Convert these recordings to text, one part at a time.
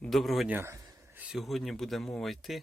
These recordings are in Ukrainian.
Доброго дня. Сьогодні буде мова йти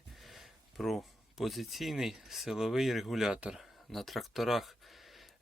про позиційний силовий регулятор на тракторах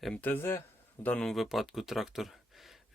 МТЗ. В даному випадку трактор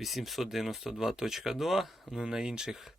892.2, ну на інших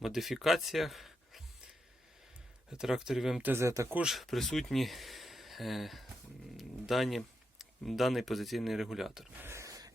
модифікаціях тракторів МТЗ також присутні е, дані, даний позиційний регулятор.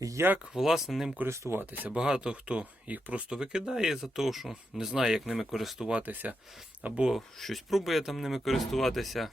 Як власне ним користуватися? Багато хто їх просто викидає за того, що не знає, як ними користуватися, або щось пробує там ними користуватися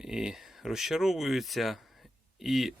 і розчаровуються. І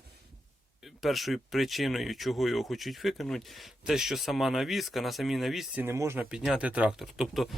першою причиною, чого його хочуть викинути, те, що сама навіска, на самій навісці не можна підняти трактор. Тобто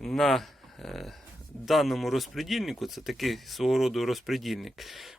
на е, даному розпредільнику, це такий свого роду розпредільник,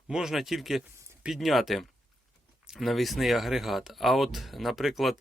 можна тільки підняти навісний агрегат. А от, наприклад,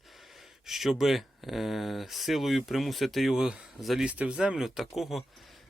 щоб е, силою примусити його залізти в землю, такого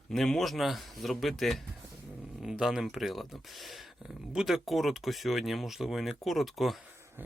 не можна зробити даним приладом. Буде коротко сьогодні, можливо, і не коротко, е,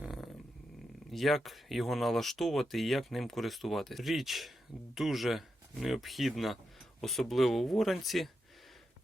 як його налаштовувати і як ним користуватися. Річ дуже необхідна, особливо в оранці.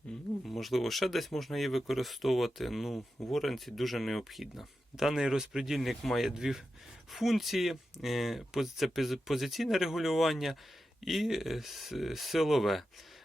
Ну, можливо, ще десь можна її використовувати. Ну, в оранці дуже необхідна. Даний розпредільник має дві функції: Е, це позиційне регулювання і е, силове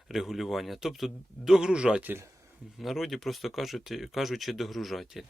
регулювання, тобто догружатель. В народі просто кажуть, кажучи, догружатель.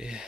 Е,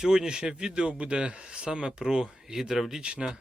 Сьогоднішнє відео буде саме про гідравлічне,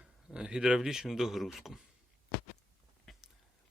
гідравлічну догрузку.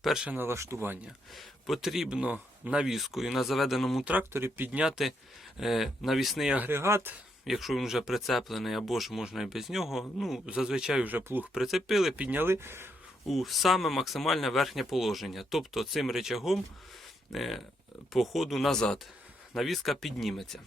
Перше налаштування. Потрібно навіскою на заведеному тракторі підняти е, навісний агрегат, якщо він вже прицеплений, або ж можна і без нього. Ну, зазвичай вже плуг прицепили, підняли у саме максимальне верхнє положення. Тобто цим речагом е, по ходу назад навіска підніметься.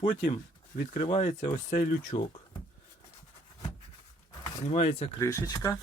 Потім відкривається ось цей лючок. Знімається кришечка.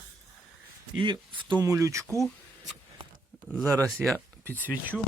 І в тому лючку, зараз я підсвічу.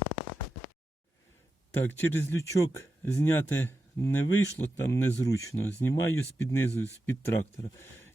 Так, через лючок зняти не вийшло, там незручно. Знімаю з-під низу, з-під трактора.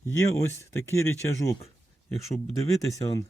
Є ось такий речажок. Якщо дивитися, он,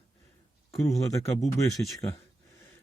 кругла така бубишечка.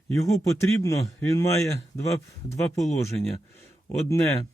Його потрібно, він має два, два положення. Одне,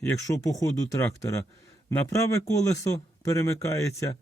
якщо по ходу трактора на праве колесо перемикається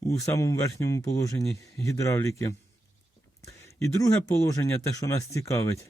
у самому верхньому положенні гідравліки. І друге положення, те, що нас цікавить,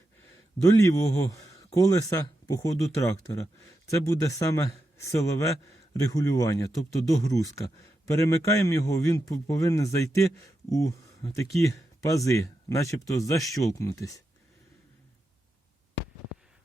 до лівого колеса по ходу трактора. Це буде саме силове регулювання, тобто догрузка. Перемикаємо його, він повинен зайти у такі пази, начебто защолкнутись.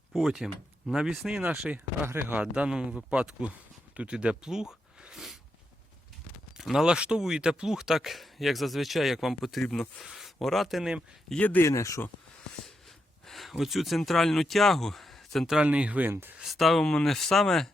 Потім навісний наш агрегат. В даному випадку тут іде плуг. Налаштовуєте плуг так, як зазвичай, як вам потрібно орати ним. Єдине, що оцю центральну тягу, центральний гвинт, ставимо не в саме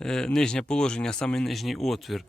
е, нижнє положення, саме нижній отвір,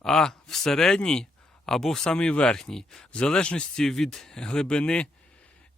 а в середній або в самий верхній, в залежності від глибини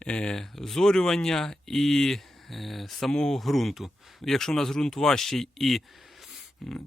е, зорювання і е, самого ґрунту. Якщо у нас ґрунт важчий і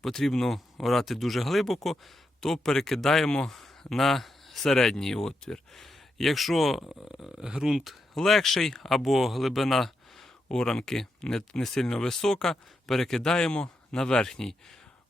потрібно орати дуже глибоко, то перекидаємо на середній отвір. Якщо е, ґрунт легший або глибина оранки не, не сильно висока, перекидаємо на верхній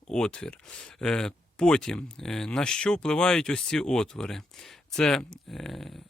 отвір. Е, Потім, е, на що впливають ось ці отвори? Це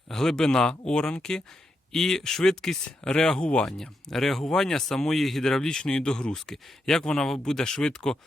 глибина оранки і швидкість реагування. Реагування самої гідравлічної догрузки. Як вона буде швидко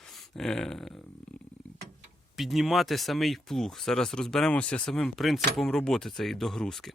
піднімати самий плуг. Зараз розберемося самим принципом роботи цієї догрузки.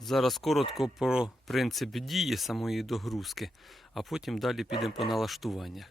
Зараз коротко про принцип дії самої догрузки, а потім далі підемо по налаштуваннях.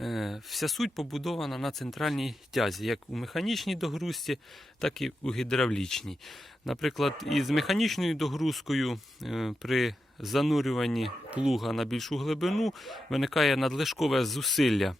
Е, Вся суть побудована на центральній тязі, як у механічній догрузці, так і у гідравлічній. Наприклад, із механічною догрузкою е, при занурюванні плуга на більшу глибину виникає надлишкове зусилля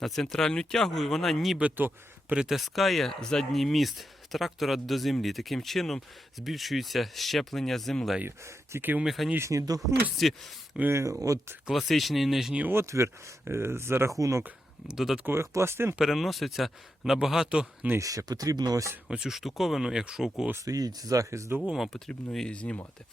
на центральну тягу, і вона нібито притискає задній міст трактора до землі. Таким чином збільшується щеплення землею. Тільки у механічній догрузці, е, от класичний нижній отвір е, за рахунок додаткових пластин переноситься набагато нижче. Потрібно ось оцю штуковину, якщо у кого стоїть захист до лома, потрібно її знімати.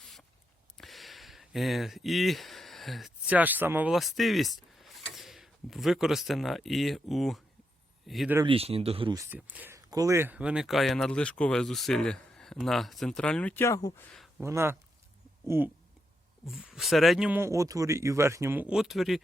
Е, І ця ж сама властивість використана і у гідравлічній догрузці. Коли виникає надлишкове зусилля на центральну тягу, вона у в середньому отворі і в верхньому отворі,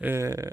е,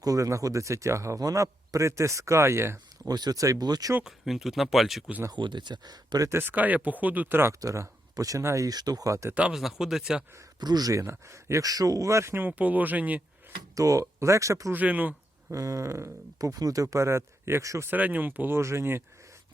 коли знаходиться тяга, вона притискає ось оцей блочок, він тут на пальчику знаходиться, притискає по ходу трактора, починає її штовхати. Там знаходиться пружина. Якщо у верхньому положенні, то легше пружину попхнути вперед. Якщо в середньому положенні,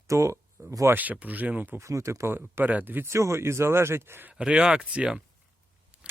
то важче пружину попхнути вперед. Від цього і залежить реакція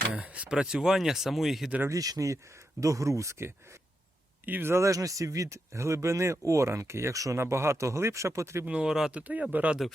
е, спрацювання самої гідравлічної догрузки. І в залежності від глибини оранки, якщо набагато глибше потрібно орати, то я би радив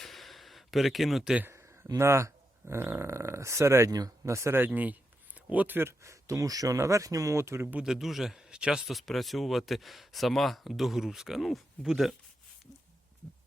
перекинути на е, середню, на середній отвір, тому що на верхньому отворі буде дуже часто спрацьовувати сама догрузка. Ну, буде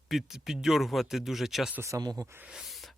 під, піддергувати дуже часто самого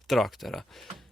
трактора.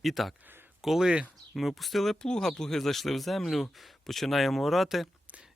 І так, коли ми опустили плуга, плуги зайшли в землю, починаємо орати,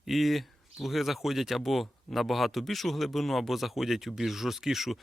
і плуги заходять або на багато більшу глибину, або заходять у більш жорсткішу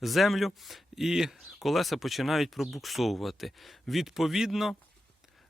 землю, і колеса починають пробуксовувати. Відповідно,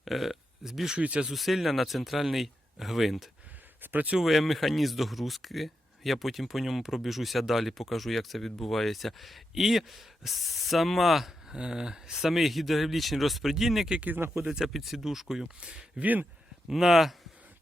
е, збільшується зусилля на центральний гвинт. Спрацьовує механізм догрузки. Я потім по ньому пробіжуся далі, покажу, як це відбувається. І сама, е, самий гідравлічний розпредільник, який знаходиться під сідушкою, він на,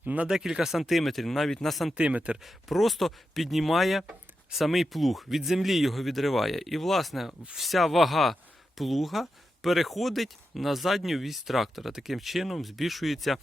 на декілька сантиметрів, навіть на сантиметр, просто піднімає самий плуг, від землі його відриває. І, власне, вся вага плуга переходить на задню вісь трактора. Таким чином збільшується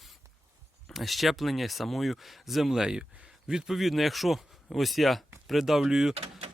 щеплення самою землею. Відповідно, якщо ось я придавлюю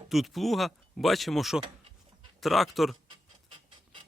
тут плуга, бачимо, що трактор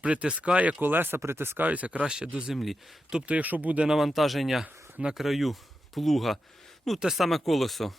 притискає, колеса притискаються краще до землі. Тобто, якщо буде навантаження на краю плуга, ну те саме колесо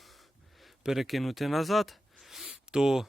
перекинути назад, то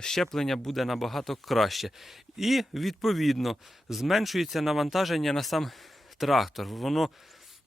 щеплення буде набагато краще. І, відповідно, зменшується навантаження на сам трактор. Воно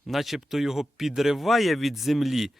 начебто його підриває від землі.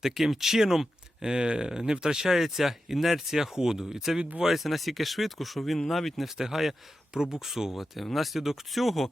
Таким чином е, не втрачається інерція ходу. І це відбувається настільки швидко, що він навіть не встигає пробуксовувати. Внаслідок цього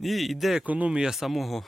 і йде економія самого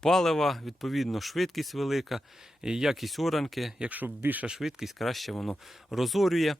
палива, відповідно, швидкість велика, якість оранки. Якщо більша швидкість, краще воно розорює.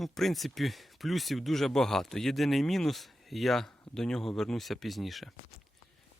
Ну, В принципі, плюсів дуже багато. Єдиний мінус, я до нього вернуся пізніше.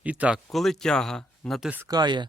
І так, коли тяга натискає,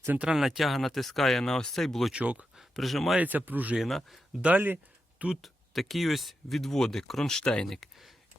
центральна тяга натискає на ось цей блочок, прижимається пружина. Далі тут такий ось відводик, кронштейник.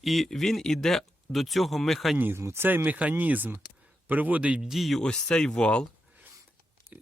І він іде до цього механізму. Цей механізм приводить в дію ось цей вал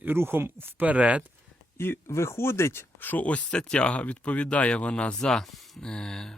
рухом вперед. І виходить, що ось ця тяга відповідає вона за е,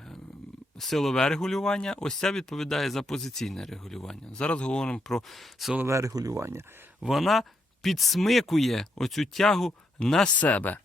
силове регулювання, ось ця відповідає за позиційне регулювання. Зараз говоримо про силове регулювання. Вона підсмикує оцю тягу на себе.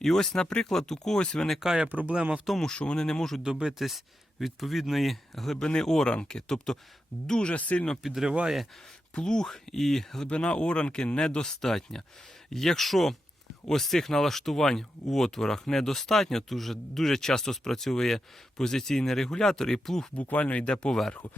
І ось, наприклад, у когось виникає проблема в тому, що вони не можуть добитись відповідної глибини оранки. Тобто дуже сильно підриває плуг і глибина оранки недостатня. Якщо ось цих налаштувань у отворах недостатньо, то дуже, дуже часто спрацьовує позиційний регулятор і плуг буквально йде поверху,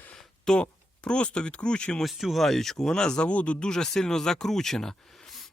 то просто відкручуємо цю гаєчку. Вона заводу дуже сильно закручена.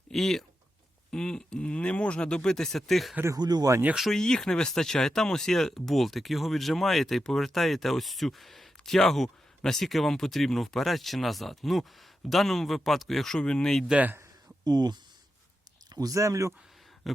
І не можна добитися тих регулювань. Якщо їх не вистачає, там ось є болтик, його віджимаєте і повертаєте ось цю тягу, наскільки вам потрібно вперед чи назад. Ну, В даному випадку, якщо він не йде у, у землю,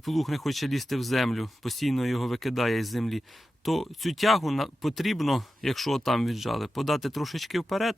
плуг не хоче лізти в землю, постійно його викидає із землі, то цю тягу потрібно, якщо там віджали, подати трошечки вперед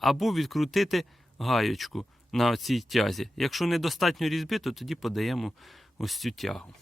або відкрутити гаєчку на цій тязі. Якщо недостатньо різьби, то тоді подаємо ось цю тягу.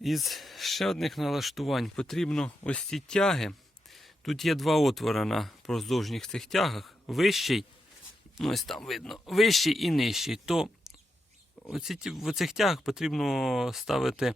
Із ще одних налаштувань потрібно ось ці тяги. Тут є два отвори на проздовжніх цих тягах. Вищий ну, ось там видно, вищий і нижчий, то оці, в оцих тягах потрібно ставити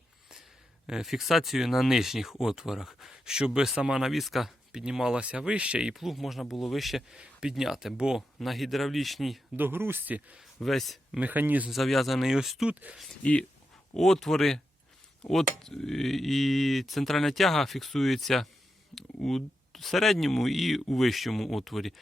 е, фіксацію на нижніх отворах, щоб сама навіска піднімалася вище і плуг можна було вище підняти. Бо на гідравлічній догрузці весь механізм зав'язаний ось тут, і отвори, от, і центральна тяга фіксується у середньому і у вищому отворі.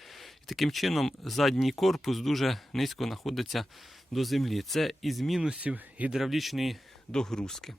І таким чином задній корпус дуже низько знаходиться до землі. Це із мінусів гідравлічної догрузки.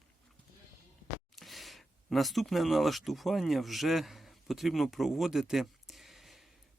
Наступне налаштування вже потрібно проводити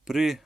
при,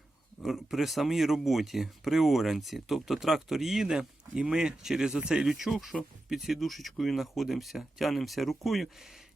при самій роботі, при оранці. Тобто трактор їде, і ми через оцей лючок, що під сідушечкою знаходимося, тянемося рукою,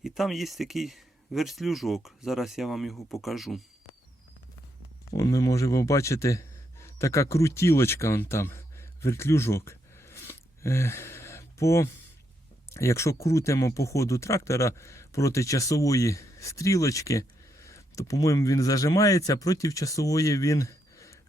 і там є такий верслюжок. Зараз я вам його покажу. Вон ми можемо бачити така крутілочка вон там, вертлюжок. Е, по, якщо крутимо по ходу трактора проти часової стрілочки, то, по-моєму, він зажимається, проти часової він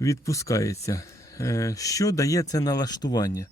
відпускається. Е, що дає це налаштування?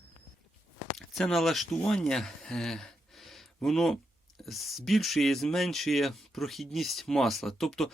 Це налаштування, е, воно збільшує і зменшує прохідність масла. Тобто,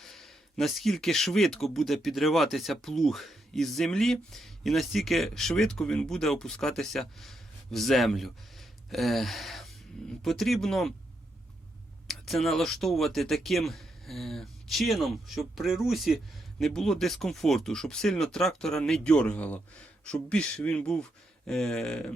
наскільки швидко буде підриватися плуг із землі, і настільки швидко він буде опускатися в землю. Е, потрібно це налаштовувати таким чином, щоб при русі не було дискомфорту, щоб сильно трактора не дьоргало, щоб більш він був, е,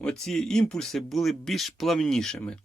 оці імпульси були більш плавнішими.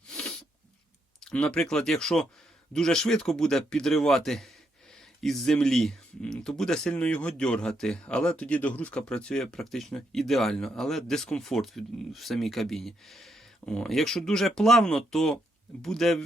Наприклад, якщо дуже швидко буде підривати із землі, то буде сильно його дьоргати, але тоді догрузка працює практично ідеально, але дискомфорт в- самій кабіні. О, якщо дуже плавно, то буде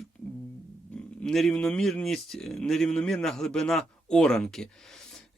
нерівномірність, нерівномірна глибина оранки.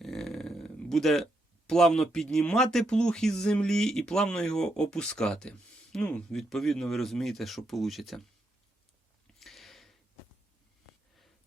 Е, Буде плавно піднімати плуг із землі і плавно його опускати. Ну, відповідно, ви розумієте, що вийде.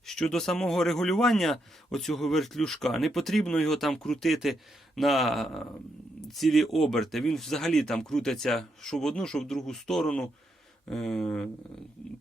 Щодо самого регулювання оцього вертлюжка, не потрібно його там крутити на е, цілі оберти. Він взагалі там крутиться що в одну, що в другу сторону, е,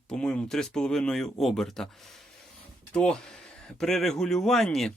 по-моєму, 3,5 оберта. То при регулюванні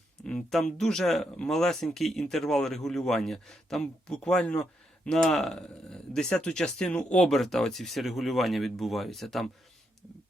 там дуже малесенький інтервал регулювання. Там буквально на десяту частину оберта оці всі регулювання відбуваються. Там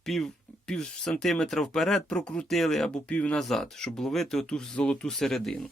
пів, пів сантиметра вперед прокрутили або пів назад, щоб ловити оту золоту середину.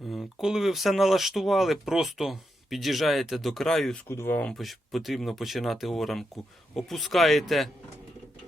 Е, Коли ви все налаштували, просто під'їжджаєте до краю, скуди вам потрібно починати оранку, опускаєте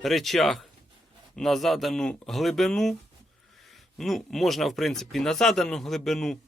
речах на задану глибину. Ну, можна, в принципі, на задану глибину,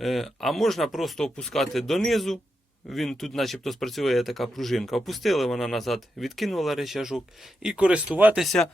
е, а можна просто опускати донизу. Він тут, начебто, спрацьовує така пружинка. Опустили вона назад, відкинула речажок і користуватися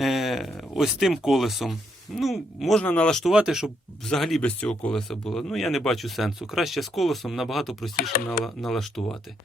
е, ось тим колесом. Ну, можна налаштувати, щоб взагалі без цього колеса було. Ну, я не бачу сенсу. Краще з колесом набагато простіше нала- налаштувати.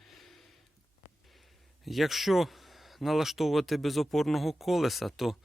Якщо налаштовувати без опорного колеса, то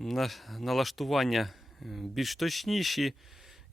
на, налаштування е, більш точніші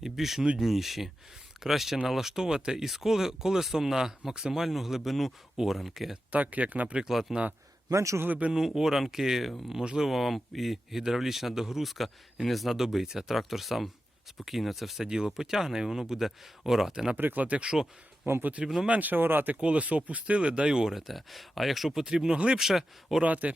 і більш нудніші. Краще налаштовувати із колесом на максимальну глибину оранки. Так як, наприклад, на меншу глибину оранки, можливо, вам і гідравлічна догрузка і не знадобиться. Трактор сам спокійно це все діло потягне і воно буде орати. Наприклад, якщо вам потрібно менше орати, колесо опустили, дай орете. А якщо потрібно глибше орати,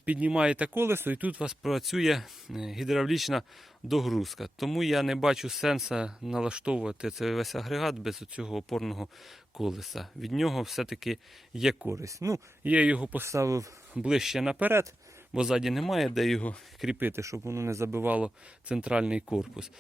піднімаєте колесо і тут у вас працює е, гідравлічна догрузка. Тому я не бачу сенсу налаштовувати цей весь агрегат без цього опорного колеса. Від нього все-таки є користь. Ну, я його поставив ближче наперед, бо ззаді немає де його кріпити, щоб воно не забивало центральний корпус.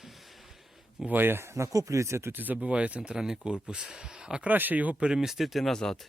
Буває, накоплюється тут і забиває центральний корпус. А краще його перемістити назад.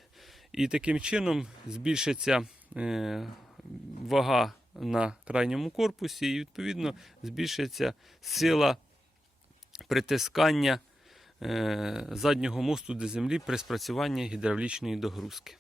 І таким чином збільшиться е, вага на крайньому корпусі, і відповідно збільшиться сила притискання е, заднього мосту до землі при спрацюванні гідравлічної догрузки.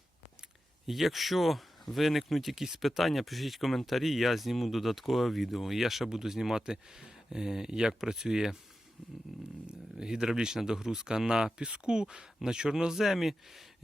Якщо виникнуть якісь питання, пишіть коментарі, я зніму додаткове відео. Я ще буду знімати, е, як працює гідравлічна догрузка на піску, на чорноземі.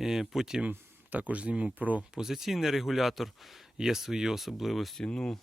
Е, Потім також зніму про позиційний регулятор, є свої особливості. Ну,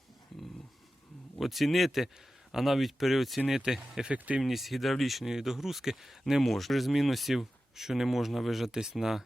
оцінити, а навіть переоцінити ефективність гідравлічної догрузки не можна. З мінусів, що не можна вижатись на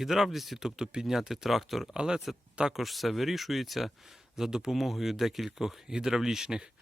гідравліці, тобто підняти трактор, але це також все вирішується за допомогою декількох гідравлічних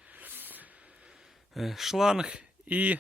е, шланг і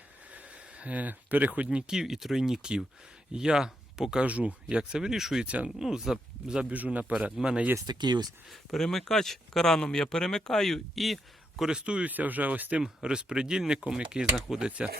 е, переходників і тройників. Я покажу, як це вирішується. Ну, забіжу наперед. У мене є такий ось перемикач. Караном я перемикаю і користуюся вже ось тим розпредільником, який знаходиться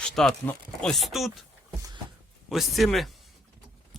штатно ось тут. Ось цими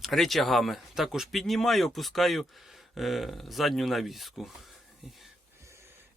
речагами. Також піднімаю, опускаю е, задню навіску.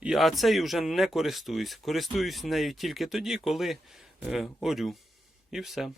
І, а цею вже не користуюсь. Користуюсь нею тільки тоді, коли е, орю. І все.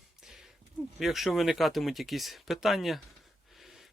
Ну, Якщо виникатимуть якісь питання,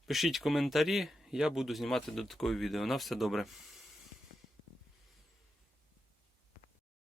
пишіть коментарі, я буду знімати додаткові відео. На все добре.